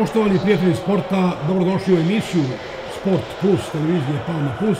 Poštovani prijatelji sporta, dobrodošli u emisiju Sport Plus televizije Palma Plus.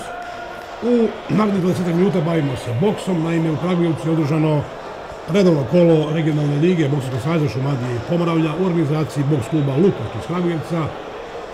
U narednih 20 minuta bavimo se boksom, naime u Kragujevcu je održano redovno kolo regionalne lige Boksarskog savjeza Šumadije i Pomoravlja u organizaciji boks kluba Lupak iz Kragujevca.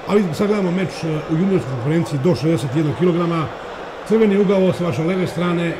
Ali sad gledamo meč e, u juniorskoj konferenciji do 61 kg. Crveni ugao sa vaše leve strane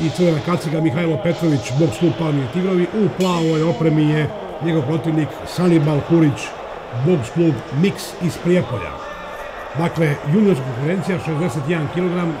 i crvena kaciga Mihajlo Petrović, boks klub Palmi Tigrovi. U plavoj opremi je njegov protivnik Sanibal Kurić, boks klub Mix iz Prijepolja. Dakle, juniorska konferencija, 61 kg,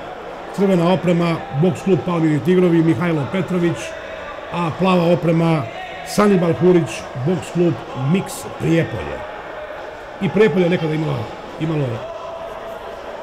crvena oprema, boks klub Palmini Tigrovi, Mihajlo Petrović, a plava oprema Sanibal Kurić, boks klub Mix Prijepolje. I Prijepolje nekada imala, imalo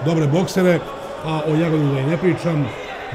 dobre boksere, a o Jagodinu da i ne pričam.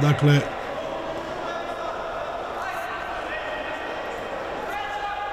Dakle,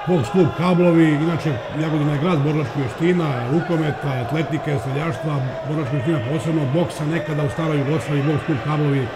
Boks klub Kablovi, inače Jagodina je grad borlačkih vještina, rukometa, atletike, streljaštva, borlačkih vještina posebno, boksa nekada u staroj Jugoslaviji, Boks klub Kablovi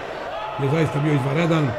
je zaista bio izvaredan. E,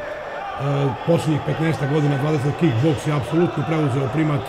posljednjih 15 godina 20 kickboks je apsolutno preuzeo primat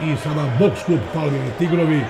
i sada boks klub Palmini Tigrovi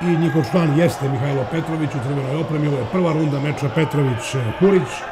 i njihov član jeste Mihajlo Petrović u crvenoj opremi. Ovo je prva runda meča Petrović-Kurić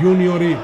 juniori.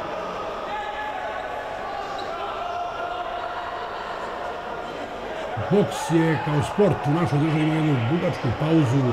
Boks je kao sport u našoj državi ima jednu dugačku pauzu,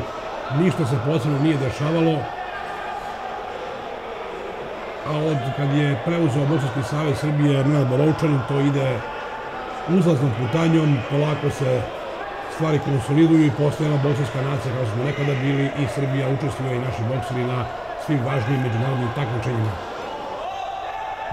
ništa se posebno nije dešavalo. A od kad je preuzeo Boksarski savez Srbije Nenad Borovčanin, to ide uzlaznom putanjom, polako se stvari konsoliduju i postajemo boksarska nacija kao smo nekada bili i Srbija učestvuje i naši bokseri na svim važnim međunarodnim takmičenjima.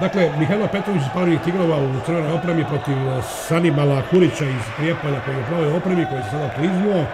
Dakle, Mihajlo Petrović iz Pavljenih Tigrova u crvenoj opremi protiv Sanibala Kurića iz Prijepolja koji je u opremi, koji se sada kliznuo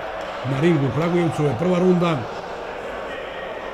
na ringu u Kragujevcu. je prva runda,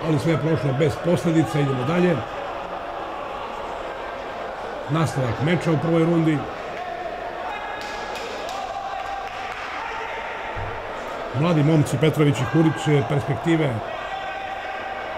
ali sve je prošlo bez posljedica. Idemo dalje. Nastavak meča u prvoj rundi. Mladi momci Petrović i Kurić perspektive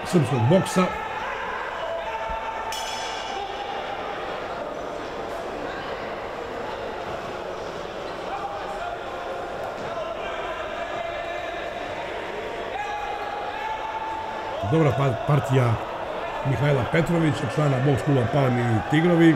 srpskog boksa. Dobra pa- partija Mihajla Petrovića, člana boks kluba Palmi i Tigrovi.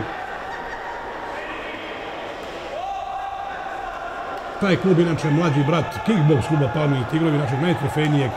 Taj klub inače mlađi brat kickboks kluba Palmi i Tigrovi, našeg najtrofejnijeg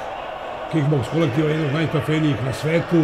kickboks kolektiva, jednog najtrofejnijih na svetu,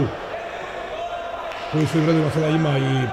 koji svojim redima sada ima i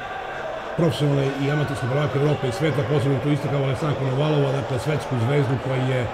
profesionalne i amatorske prvake Europe i sveta, posebno to istakao Aleksandar Konovalova, dakle svetsku zvezdu koji je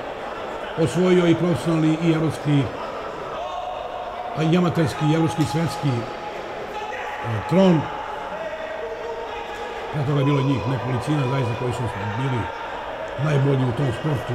osvojio i profesionalni i evropski a i amaterski, i evropski, i svetski e, tron. Ja toga je bilo njih nekolicina, zaista koji su bili najbolji u tom sportu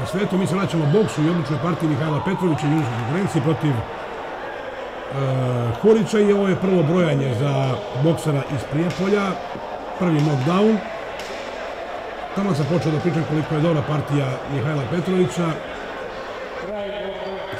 na svetu. Mi se vraćamo boksu i odličnoj partiji Mihajla Petrovića i juniorskoj konkurenciji protiv e, Horića i ovo je prvo brojanje za boksera iz Prijepolja. Prvi knockdown. Tamo sam počeo da pričam koliko je dobra partija Mihajla Petrovića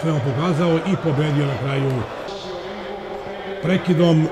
sve on pokazao i pobedio na kraju prekidom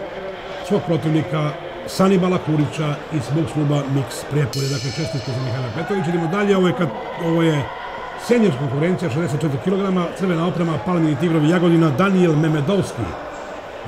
svog protivnika Sanibala Kurića iz boks kluba Mix Prijepolje. Dakle, čestitke za Mihajla Petrovića. Idemo dalje, ovo je, kad, ovo je senjorska konkurencija, 64 kg, crvena oprema, Palmini Tigrovi Jagodina, Daniel Memedovski.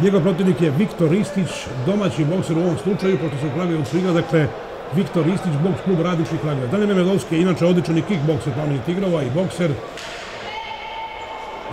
Njegov protivnik je Viktor Ristić, domaći bokser u ovom slučaju, pošto se u Kragujevcu igra, dakle, Viktor Ristić, boks klub Radnički Kragujevac. Daniel Memedovski je inače odličan i kickbokser Palmini Tigrova i bokser.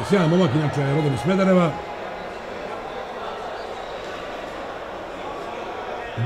Sjajan momak, inače je rodom iz Smedereva.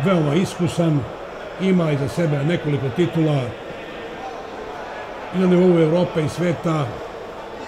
Veoma iskusan, ima iza sebe nekoliko titula i na nivou Evrope i sveta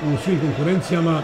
u svim konkurencijama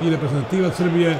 i reprezentativac Srbije.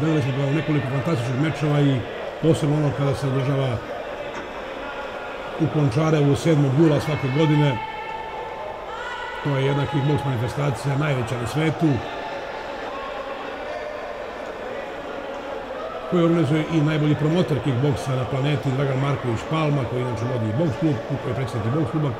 Gledali smo u nekoliko fantastičnih mečeva i posebno ono kada se održava u Končarevu 7. jula svake godine To je jedna kickbox manifestacija najveća na svetu. koji organizuje i najbolji promotor kickboksa na planeti Dragan Marković Palma, koji inače vodi i boks klub, koji je predstavnik boks kluba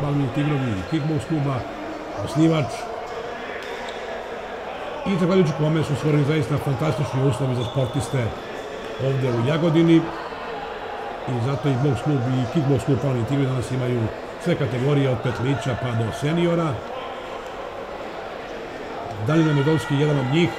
Palmi Tigrovi i kickboks kluba, osnivač. I također kome su stvoreni zaista fantastični uslovi za sportiste ovde u Jagodini. i zato i box klub i kickbox klub Pavni Tivi danas imaju sve kategorije od petlića pa do seniora. Danilo Medovski jedan od njih.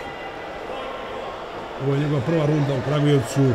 Ovo je njegova prva runda u Kragujevcu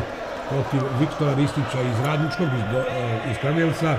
protiv Viktora Ristića iz Radničkog, iz, e, iz Kragujevca.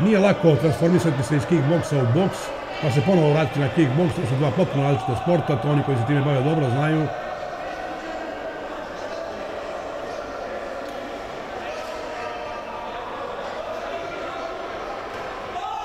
Nije lako transformisati se iz kickboksa u boks, pa se ponovo vratiti na kickboks, to su dva potpuno različite sporta, to oni koji se time bave dobro znaju.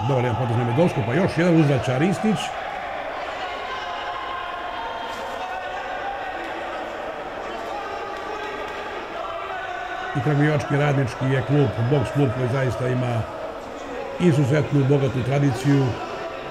Dobar jedan potez na pa još jedan uzvraća Ristić. I Kragujevački radnički je klub, boks klub koji zaista ima izuzetnu, bogatu tradiciju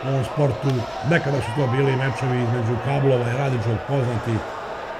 u ovom sportu. Nekada su to bili mečevi između Kablova i Radičog poznati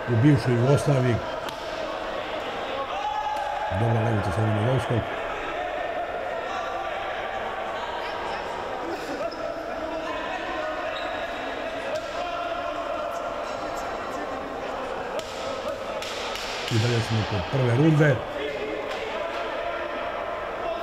u bivšoj Jugoslaviji. Dobra levica sa Milovskog. Smo kod prve runde.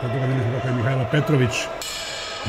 Kod toga vidjeli smo kako je Mihajlo Petrović,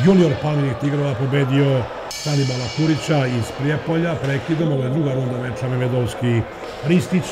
junior Palminih Tigrova, pobedio Sanibala Kurića iz Prijepolja, prekidom, ovo je druga runda meča Memedovski Ristić.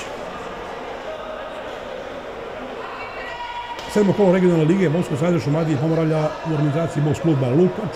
Sedmo kolo regionalne lige Bosko Sajde Šumadije pomoravlja u organizaciji Boks kluba Lukač,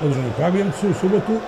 održan u Kragujevcu u subotu.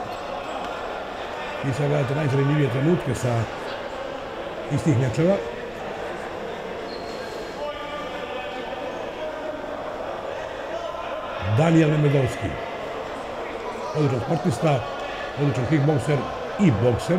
I sad gledate najzanimljivije trenutke sa istih mečeva. Daniel Nemedovski. Odličan sportista, odličan kickbokser i bokser.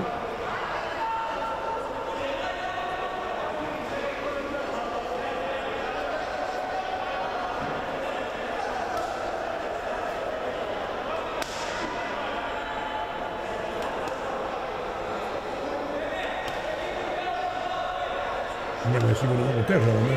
Njemu je sigurno mnogo teže u meču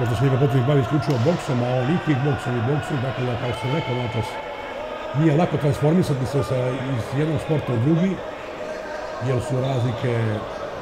pošto se njega potrebno bavi isključivo boksom, a on i kickboksom i boksom, dakle da kao sam rekao noćas, nije lako transformisati se sa, iz jednog sporta u drugi, jer su razlike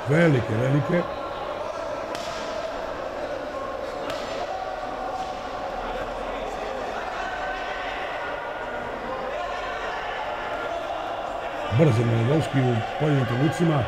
velike, velike. Brzo Melodovski u pojedinim trenucima,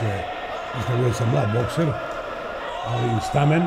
Risić je iskaguje se mlad bokser, ali stamen,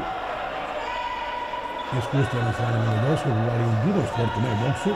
iskustvo na strani Milodovskog, ali u drugom sportu, ne u boksu.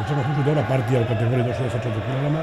U svakom slučaju dobra partija u kategoriji do 64 kg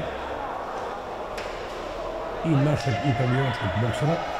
i našeg italijanskog boksera.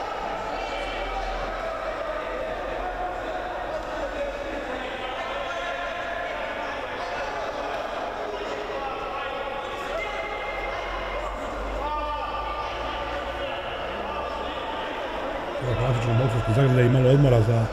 Klasičnom boksarskom zagrada i malo odmora za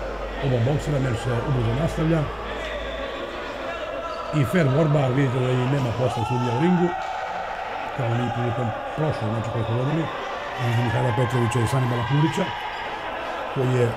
oba boksera, meč se ubrzo nastavlja. I fair borba, vidite da i nema posla sudija u ringu, kao ni prilikom prošlog meča koji smo između Mihajla Petrovića i Sanibala Purića, koji je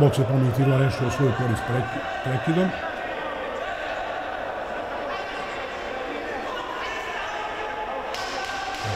bokser pomenih titula rešio svoju korist prekidom.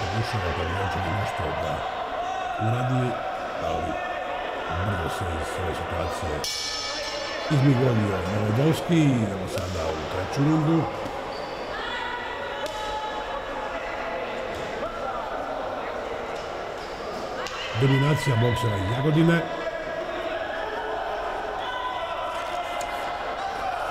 Pokušava da nešto da uradi, se iz ove situacije izmigovio Novodolski idemo sada u treću rundu. Dominacija boksera Jagodine.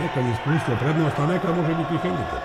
Nekad je iskustvo prednost, a nekad može biti hendikep.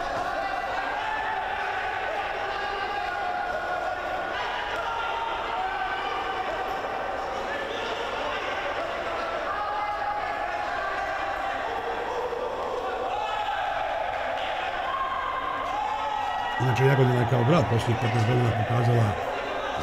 Inače, Jagodina je kao grad poslije 15 godina pokazala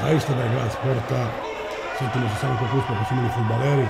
zaista da je grad sporta Sjetimo se samo kako uspjeha su imali futbaleri,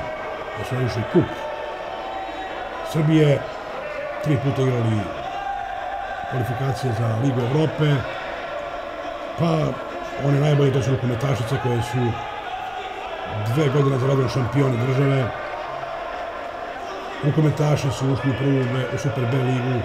da su kup Srbije, tri puta igrali kvalifikacije za Ligu Evrope, pa one najbolje to su rukometašice koje su dve godine za radom šampioni države. Rukometaši su ušli u prvu u Super B ligu.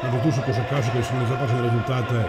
Znači tu su košarkaši koji su imali zapačene rezultate.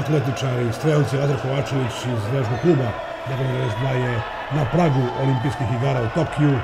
Atletičari, strelci, Lazar Kovačević iz Vežnog kluba 1992 je na pragu olimpijskih igara u Tokiju.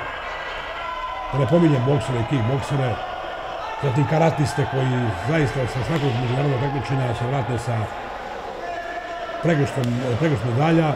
Da ne pominjem boksere i kickboksere. Zatim karatiste koji zaista sa svakog međunarodnog takmičenja se vrate sa pregršt medalja.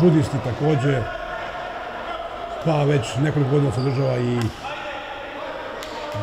Judisti također. Pa već nekoliko godina se i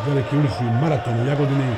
veliki ulični maraton u Jagodini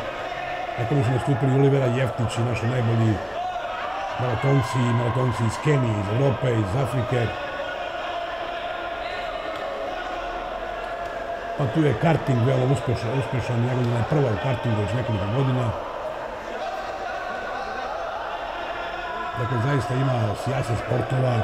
na kojem su nastupili Olivera Jeftić i naši najbolji maratonci, maratonci iz Kenije, iz Europe, iz Afrike. Pa tu je karting veoma uspešan, uspešan. Jagodina je prva u kartingu već nekoliko godina. Dakle, zaista ima sjasen sportova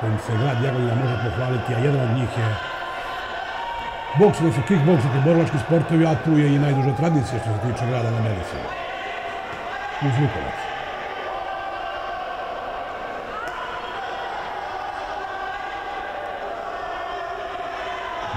kojim se grad Jagodina može pohvaliti, a jedan od njih je boks, su kickboks, dakle borilački sportovi, a tu je i najduža tradicija što se tiče grada na Melici. Uz Lukovac.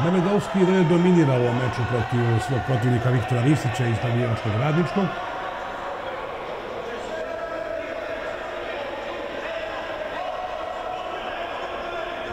Memedovski je dominirao u meču protiv svog protivnika Viktora Ristića iz Pavijevačkog radničkog.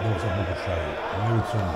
Dobro sad pokušaj levicom.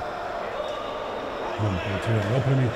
Imamo policijevanje opremi.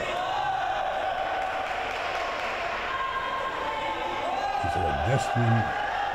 I sada desnim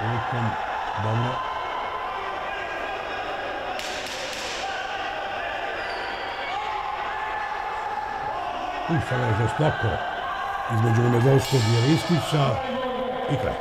rukom. Dobro. I sada je žestoko između Nemedovskog i Ristića i kraj.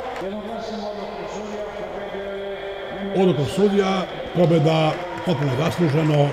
Odlukom sudija, pobjeda potpuno zasluženo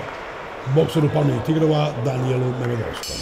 bokseru Palmini Tigrova Danielu Memedovskom.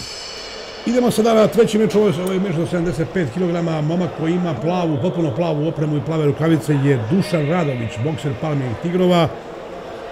Idemo sada na treći meč, ovo je meč do 75 kg, momak koji ima plavu, potpuno plavu opremu i plave rukavice je Dušan Radović, bokser Palmini Tigrova,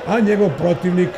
a njegov protivnik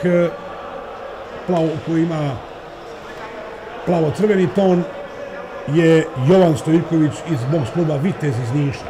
koji ima plavo-crveni ton je Jovan Stojiković iz boks kluba Vitez iz Niša.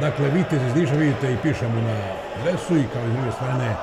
Dakle, Vitez iz Niša vidite i pišemo na dresu i kao i s druge strane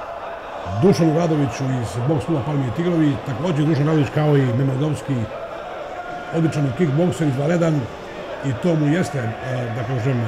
Dušanu Radoviću iz boks kluba Palmi Tigrovi, također Dušan Radović kao i Memedovski, odličan kickbokser izvaredan i to mu jeste, da kažem,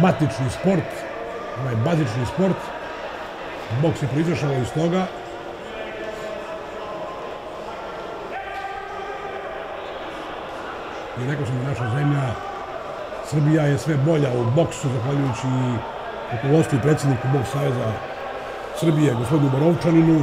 matični sport, ovaj bazični sport. Boks je proizašao iz toga. I rekao sam da naša zemlja, Srbija je sve bolja u boksu, zahvaljujući rukovodstvu i predsjedniku Boks Saveza Srbije, gospodinu Borovčaninu,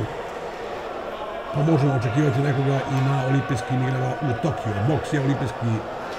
pa možemo očekivati nekoga i na olimpijskim igrama u Tokiju. Boks je olimpijski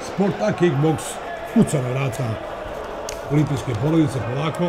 sport, a kickboks kuca na vrata olimpijske porodice polako.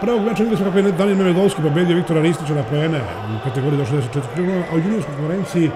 Prvog večera vidjeli smo kako je Daniel Memedovski pobedio Viktora Ristića na poene u kategoriji do 64 kg, a u juniorskoj konferenciji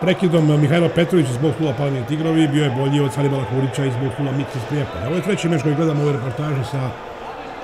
prekidom Mihajla Petrović iz Bog kluba Palmini Tigrovi bio je bolji od Salibala Hurića iz Bog kluba Miksa Prijepolja. Ovo je treći meč koji gledamo u ovoj reportaži sa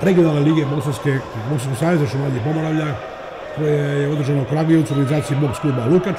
regionalne lige Boksarske, Boksarskog savjeza Šumadije Pomoravlja, koje je održano u Kragujevcu u organizaciji Boks kluba Lukač.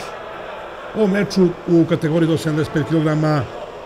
Ovom meču u kategoriji do 75 kg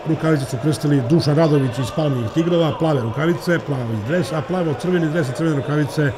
rukavice su krstili Dušan Radović iz Palminih Tigrova, plave rukavice, plavi dres, a plavo crveni dres i crvene rukavice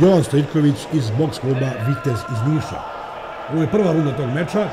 Jovan Stojitković iz boks kluba Vitez iz Niša. Ovo je prva runda tog meča.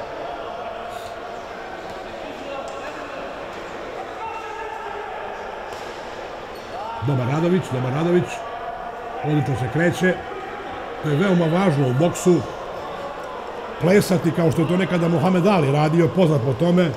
Dobar Radović, Dobar Radović. Odlično se kreće. To je veoma važno u boksu. Plesati kao što je to nekada Mohamed Ali radio, poznat po tome.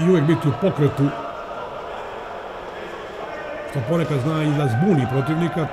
I uvijek biti u pokretu. Što ponekad zna i da zbuni protivnika.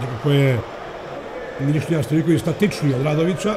Nekako je Milišnja Stojiković statičniji od Radovića.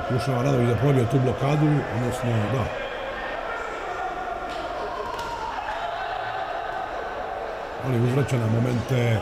Pokušava Radović da probije tu blokadu, odnosno da. Ali uzvraća na momente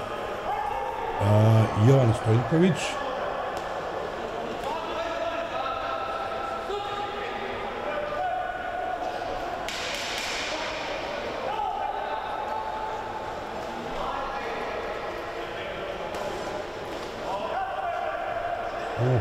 Jovan Stojković.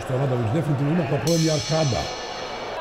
Što Radović definitivno ima kao problem je arkada.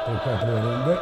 To je kao prve runde.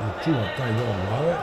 I čuva taj deo glave.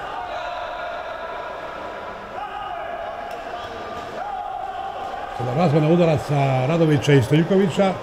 Sada razmena udaraca Radovića i Stoljkovića.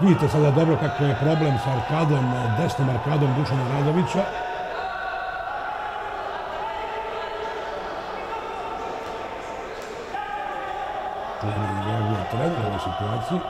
Vidite sada dobro kako je problem sa arkadom, desnom arkadom Dušana Radovića. Situaciji.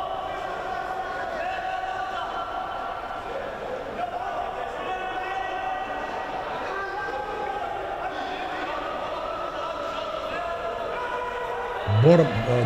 Bor,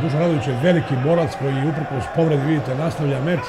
Dušan Radović je veliki borac koji uprkos povredi, vidite, nastavlja meč.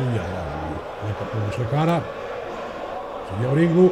Sudija neka pomoć lekara, sudija u ringu,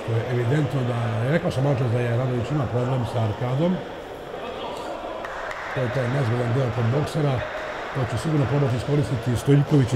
što je evidentno da, rekao sam malo da je Radović ima problem sa arkadom, to je taj nezgodan deo kod boksera, to će sigurno probati iskoristiti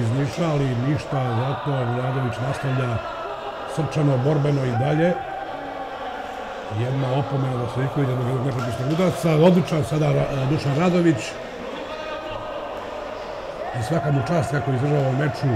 iz Niša, ali ništa, zato Radović nastavlja srčano, borbeno i dalje. Jedna opomena do Stojiljkovića, jednog nepropisnog udarca, odličan sada Dušan Radović, i svaka mu čast kako izdržava u meču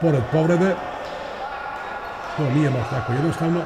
pored povrede. To nije baš tako jednostavno.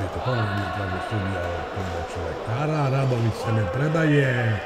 Vidite, ponovno mi traži sudija pomoć lekara. Radović se ne predaje.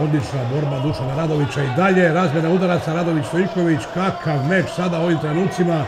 Odlična borba Dušana Radovića i dalje. Razmjena udaraca Radović-Stojković. Kakav meč sada u ovim trenucima.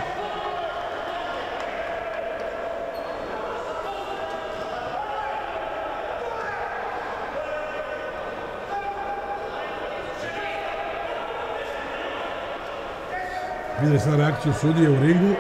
Vidjeli sada reakciju sudije u ringu.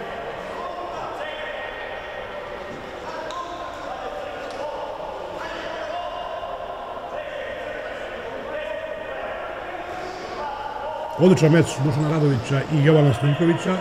Odličan meč Dušana Radovića i Jovana Stojkovića.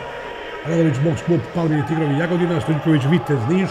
Radović boks klub Palmini Tigrovi Jagodina, Stojković Vitez Niš.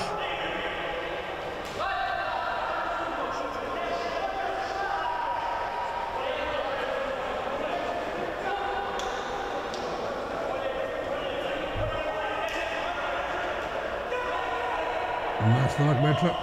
nastavak meča.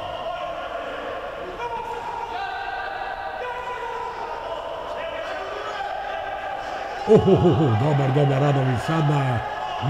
Uhuhuhu, dobar, dobar Radović sada.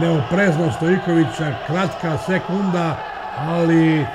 Neoprezno Stojikovića, kratka sekunda, ali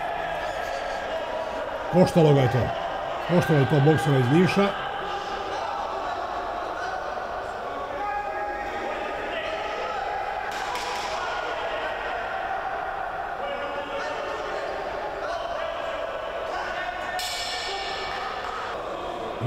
koštalo ga je to. Koštalo je to boksera iz Niša.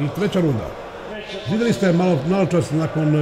I treća runda. Vidjeli ste malo, malo čas nakon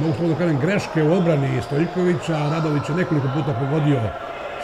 mogu da kažem greške u odbrani Stojkovića, Radović je nekoliko puta pogodio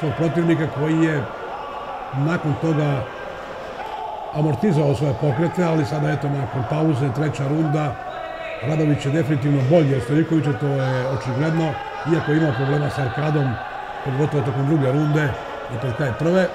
svog protivnika koji je nakon toga amortizao svoje pokrete, ali sada eto nakon pauze, treća runda, Radović je definitivno bolji od Stojkovića, to je očigledno, iako ima problema sa arkadom, pogotovo tokom druge runde i pred kraj prve.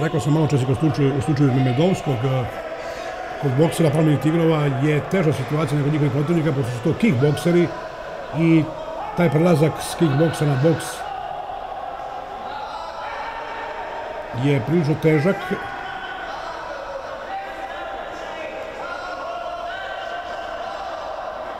Rekao sam malo čas i kod slučaju, u slučaju Memedovskog, kod boksera Promeni Tigrova je teža situacija nego njihovih protivnika, pošto su to kickbokseri i taj prelazak s kickboksa na boks je prilično težak.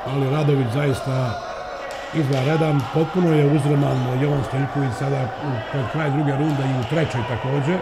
Ali Radović zaista izvanredan, potpuno je uzreman Jovan Stojković sada pred kraj druge runde i u trećoj također.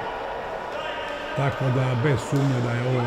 Tako da, bez sumnje da je ovo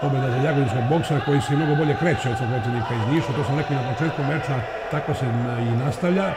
pobjeda za Jagodinskog boksera koji se mnogo bolje kreće od svog protivnika iz Niša. To sam rekao na početku meča, tako se i nastavlja.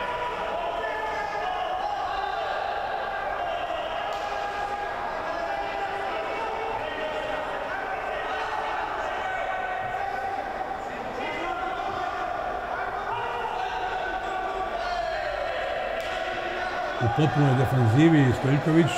u potpunoj defanzivi Stojković.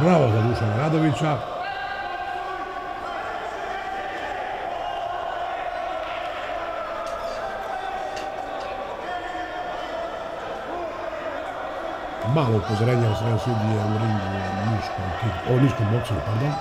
Bravo za Dušana Radovića. Malo upozorenja od sudije u ringu o Niškom boksu, pardon.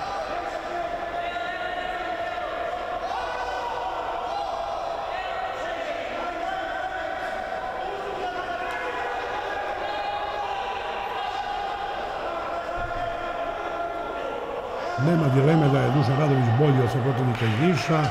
Nema dileme da je Dušan Radović bolji od svog protivnika iz Niša.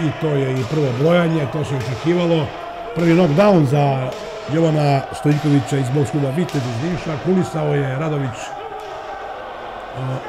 I to je i prvo brojanje, to se očekivalo. Prvi knockdown za Jovana Stojikovića iz boks kluba Vitez iz Niša. Kulisao je Radović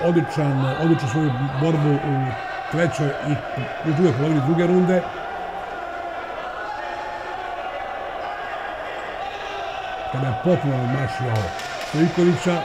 odličan, odličan svoju borbu u trećoj i u drugoj polovini druge runde. Kada je potpuno mašio Stojikovića,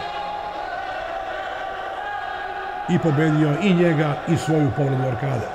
i pobedio i njega i svoju povredu arkade.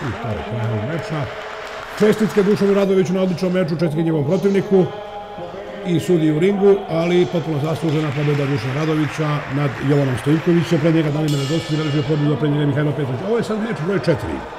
I to je kraj meča. Čestitke Dušanu Radoviću na odličnom meču, čestitke njegovom protivniku i sudi u ringu, ali potpuno zaslužena pobjeda Dušana Radovića nad Jovanom Stojkovićem. Pre njega Danime Nedoski, režio pobjedu, pre njega Mihajlo Petrović. Ovo je sad meč broj četiri.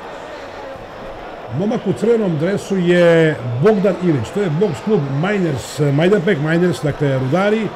Momak u crvenom dresu je Bogdan Ilić, to je box klub Miners, Majdanpek Miners, dakle Rudari,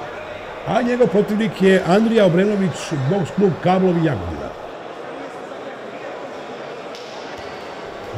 a njegov protivnik je Andrija Obrenović, box klub Kablovi Jagodina.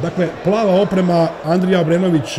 Dakle, plava oprema Andrija Obrenović,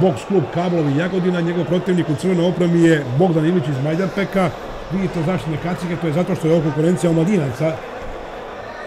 box klub Kablovi Jagodina, njegov protivnik u crvenoj opremi je Bogdan Ilić iz Majdanpeka. Vidite zaštitne kacike, to je zato što je ovo konkurencija omladinaca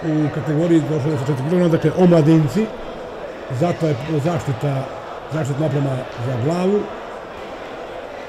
u kategoriji do 64 kg, dakle omladinci zato je zaštita, zaštitna oprema za glavu.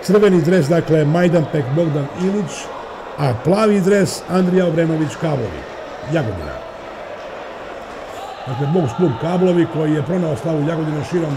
Crveni dres, dakle, Majdanpek Bogdan Ilić, a plavi dres Andrija Obrenović Kablovi, Jagodina. Dakle, box klub Kablovi koji je pronao slavu Jagodina širom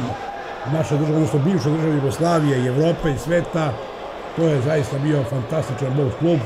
naše države, odnosno bivše države Jugoslavije i Evrope i sveta. To je zaista bio fantastičan box klub,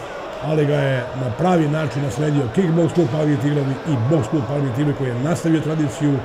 ali ga je na pravi način nasledio kickbox klub Pavije Tigrovi i box klub Pavije Tigrovi koji je nastavio tradiciju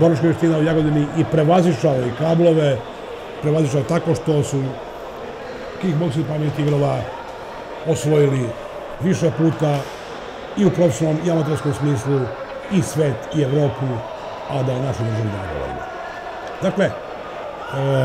borička vještina u Jagodini i prevazišao i kablove, prevazišao tako što su kickboxi pamet igrova osvojili više puta i u profesionalnom i amatorskom smislu i svet i Evropu, a da je državi nagovorimo. Dakle, e,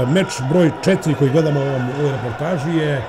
meč broj četiri koji gledamo u ovoj reportaži je e,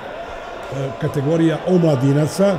kategorija omladinaca,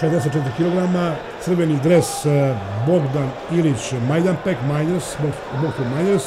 64 kg, crveni dres e, Bogdan Ilić Majdanpek, Miners, Bogdan Miners,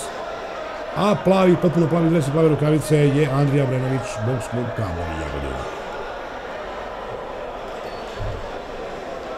a plavi, potpuno plavi dres i plave rukavice je Andrija Brenović, Boks klub Jagodina.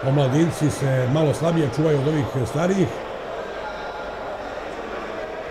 Omladinci se malo slabije čuvaju od ovih starijih.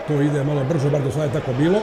To ide malo brže, bar do sada je tako bilo.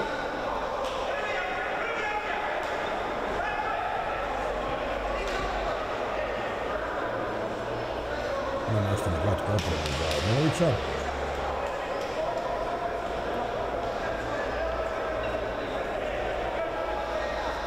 Milovića.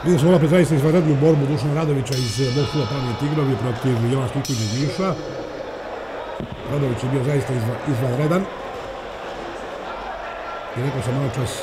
Vidio smo opet zaista izvanrednu borbu Dušana Radovića iz Bokula Pravni Tigrovi protiv Jovana Stojkovića iz Niša. Radović je bio zaista izvanredan. I rekao sam malo čas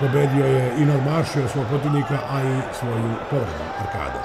pobedio je i nadmašio svog protivnika, a i svoju povredu arkada.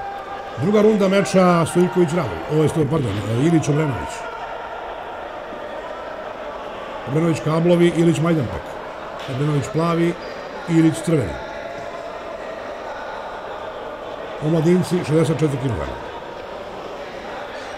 Druga runda meča Stojković Radović, ovo je, pardon, Ilić Obrenović. Obrenović kablovi, Ilić Majdanpak. Obrenović plavi, Ilić crveni. Omladinci 64 kg.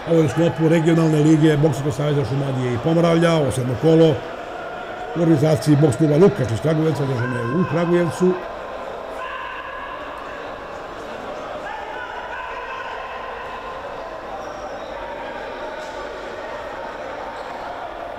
Ovo je u sklopu regionalne lige Bokskog savjeza Šumadije i Pomoravlja, ovo sedmo kolo u organizaciji boks kluba Lukač iz Kragujevca, održane u Kragujevcu.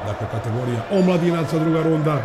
Dakle kategorija omladinaca, druga runda.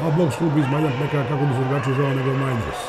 A box klub iz Majdanpeka, kako bi se drugačije zvao nego Miners.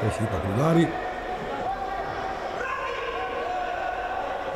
To su ipak rudari.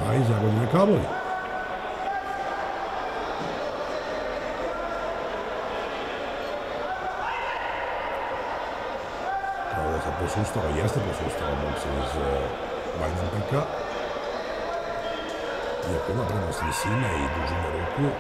A iz Jagodine kablovi. Posustao, jeste posustao bokser iz Majdanpeka. Iako ima prednost visine i dužine ruku,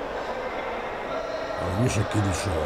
ali više kidiše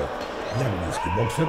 jagodinski bokser.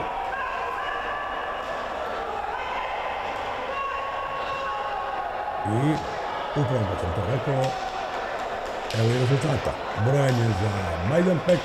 I upravo kad sam to rekao, evo i rezultata. Brojanje za Majdanpek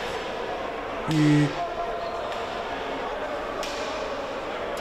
i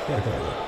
to je.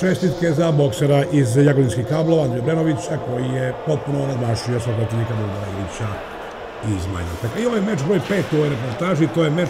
Čestitke za boksera iz Jagodinskih kablova, Andrija Brenovića, koji je potpuno nadmašio svog protivnika Bogdanovića iz Majdanpeka. I ovaj meč broj 5 u ovoj reportaži, to je meč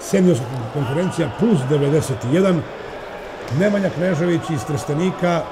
seniorska konkurencija plus 91. Nemanja Knežević iz Trstenika.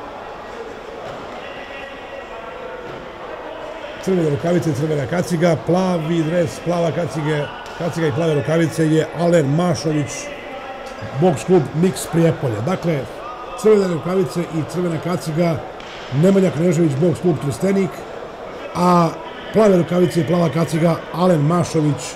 Crvene rukavice, crvena kaciga, plavi dres, plava kacige, kaciga i plave rukavice je Alen Mašović, boks klub Mix Prijepolje. Dakle, crvene rukavice i crvena kaciga, Nemanja Knežević, boks klub Trstenik, a plave rukavice i plava kaciga, Alen Mašović,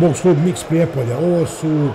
boks klub Mix Prijepolja. Ovo su,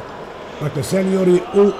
dakle, seniori u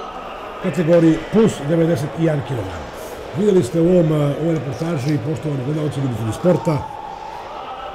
kategoriji plus 91 kg. Vidjeli ste u ovom, ovoj reportaži, poštovani gledalci ljubitelji sporta,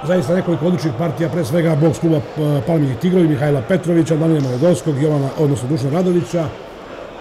zaista nekoliko odličnih partija, pre svega boks kluba Palminih Tigrovi, Mihajla Petrovića, Danila Maledovskog, Jovana, odnosno Dušana Radovića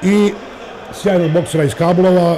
i sjajnog boksera iz Kablova,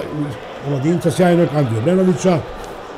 omladinca, sjajnog Andrija Brenovića,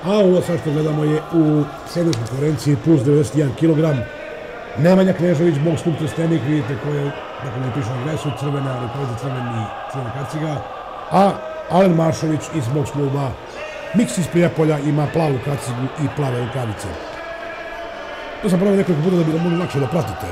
a ovo sad što gledamo je u sedmoj konkurenciji plus 91 kg. Nemanja Knežević, boks klub Trstenik, vidite ko je, dakle ne piše crvena, rukavica crveni, crvena kaciga, a Alen Maršović iz boks kluba Miks iz Prijepolja ima plavu kacigu i plave rukavice. To sam pravio nekoliko puta da bi da mogu lakše da pratite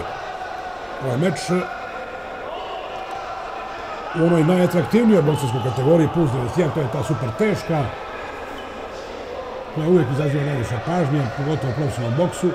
ovaj meč. U onoj najatraktivnijoj bokserskoj kategoriji plus 91, to je ta super teška, koja uvijek izaziva najviše pažnje, pogotovo u profesionalnom boksu.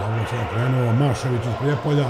Dobro se je Mašević iz Prijepolja.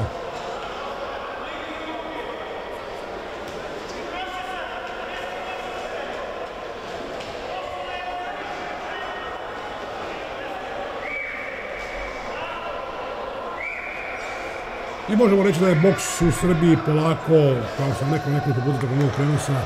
I možemo reći da je boks u Srbiji polako, kao sam rekao nekoliko puta tokom ovog prenosa,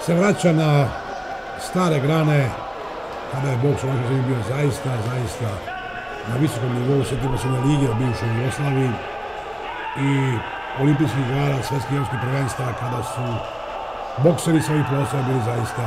se vraća na stare grane kada je boks u našoj zemlji bio zaista, zaista na visokom nivou, sjetimo se na lige u bivšoj Jugoslaviji i olimpijskih igara, svetskih evropskih prvenstva, kada su bokseri svojih proslava bili zaista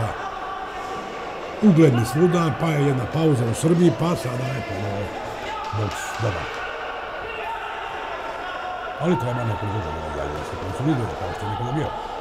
ugledni svuda, pa je jedna pauza u Srbiji, pa sada je ponovo boks dobar. Ali treba neko drugo da dalje da se konsoliduje, kao što je nekada bio.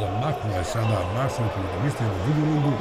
Zamaknuo je sada Mašović da misli na drugu rundu.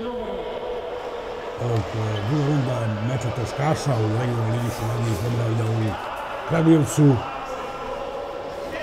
Druga runda meča Toškaša u regionalnoj ligi Šumadije Pomravlja u Kragujevcu.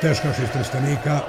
Teškaš iz Trstanika.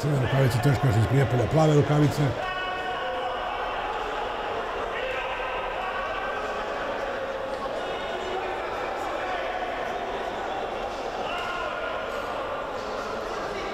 Crvene rukavice, Teškaš iz Prijepolja, plave rukavice.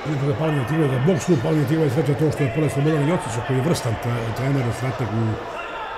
Vidite da Palmija Tigova, da boks klub Palmija Tigova je sreća to što je pored Slobodana Jocića koji je vrstan trener, strateg u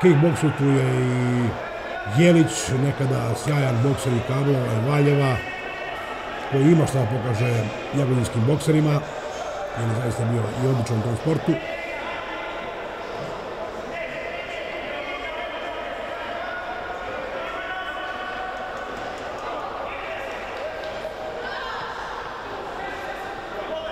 kickboksu, tu je i Jelić, nekada sjajan bokser i Kablova i Valjeva, koji ima šta pokaže jagodinskim bokserima, jer je zaista bio i odličan u tom sportu.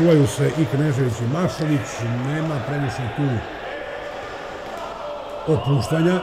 Čuvaju se i Knežević i Mašović, nema previše tu opuštanja.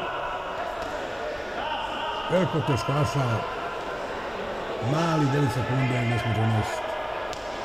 Veliko teškaša, mali 9 sekunde, nesmoženost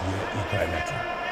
je i kraj meča.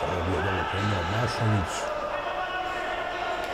Sada je bio dobro krenuo Mašović.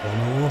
Ponovo.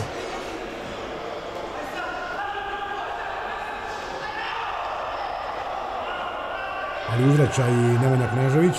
Ali uzvraća i Nemanja Knežević.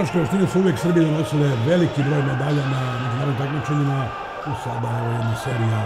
Borilačke veštine su uvijek Srbije donosile veliki broj medalja na međunarodnim takmičenjima. Tu sada je jedna serija,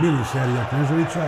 mini serija Kneževića.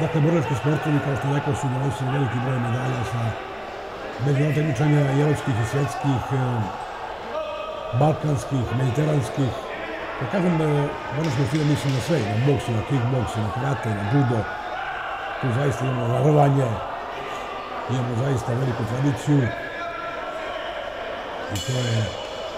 Dakle, borilački sportovi, kao što rekao, su donosili veliki broj medalja sa međunarodnih takmičenja evropskih i svjetskih, eh, balkanskih, mediteranskih. Kad kažem da borilačke veštine mislim na sve, na boks, na kickboks, na karate, na judo. Tu zaista imamo narovanje, imamo zaista veliku tradiciju i to je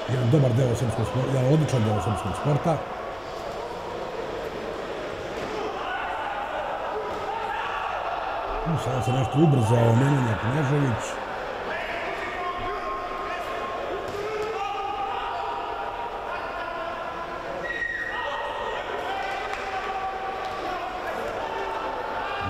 jedan dobar deo srpskog sporta, jedan odličan deo srpskog sporta. Sada se nešto ubrzao Nemanja Knežević.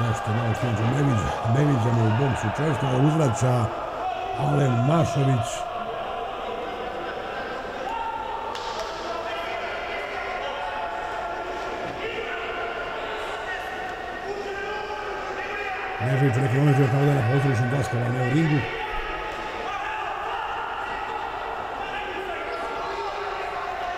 Nešto malo što ne ne viđamo u boksu često, ali uzvraća Alen Mašović. Nežević bio kao da je na pozorišnom daskama, ne u ringu.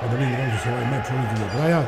Pa da će se ovaj meč do kraja.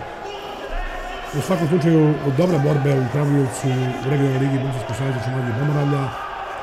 U svakom slučaju, dobra borbe u Kragujevcu u regionalnoj ligi Boksačko savjeza Šumadije Pomoravlja.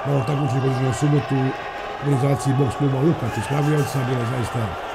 Na ovom takmičenju koji u subotu u organizaciji boks kluba Lukač iz Kragujevca bila zaista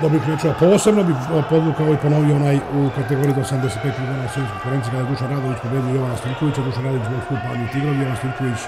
dobrih mečeva. Posebno bi podvukao i ponovio onaj u kategoriji do 85 kg na svjetskoj konferenciji kada je Dušan Radović pobedio Jovana Stilkovića, Dušan Radović boks klub Pavni Tigrov, Jovan Stilković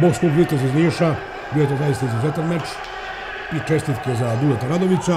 boks klub Vitez iz Niša. Bio je to zaista izuzetan meč i čestitke za Duleta Radovića.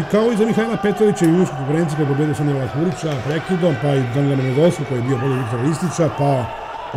I kao i za Mihajla Petrovića i u Uljskoj konferenciji kada je pobedio Kurića prekidom, pa i Danila Menedosku koji je bio bolji Viktora Istića, pa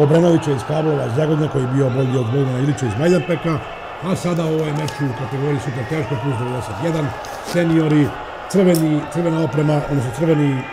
Obrenovića iz Kablova, Zagodnja koji je bio bolji od Bogdana Ilića iz Majdanpeka, a sada ovo je meč u kategoriji super teško plus 91 seniori, crveni, crvena oprema, odnosno crveni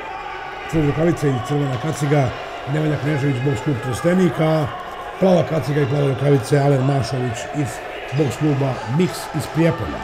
crvene rukavice i crvena kaciga, Nemanja Knežević, boks klub Trstenika, plava kaciga i plave rukavice, Alen Mašović iz boks kluba Mix iz Prijepolja.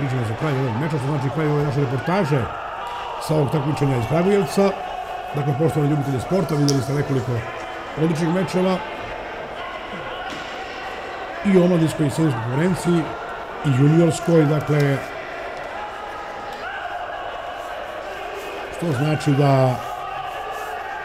Vidimo za kraj ovog meča, znači kraj ove naše reportaže sa ovog takmičenja iz Kragujevca. Dakle, poštovani ljubitelji sporta, vidjeli ste nekoliko odličnih mečeva i omladinskoj i seniorskoj i juniorskoj, dakle, što znači da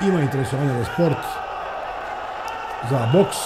ima interesovanja za sport, za boks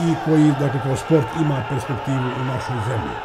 i koji, dakle, kao sport ima perspektivu u našoj zemlji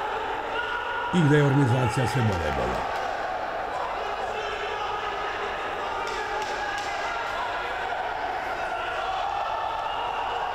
i gde je organizacija sve bolje i bolje.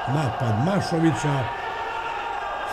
Napad Mašovića.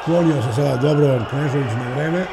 Sklonio se sada dobro Knežević na vreme.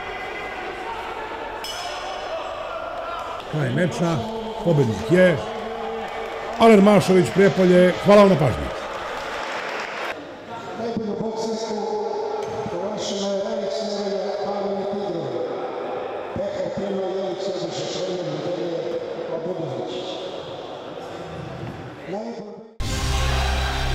Kraj meča. Pobednik je. Alen Mašović, Prijepolje. Hvala vam na pažnju.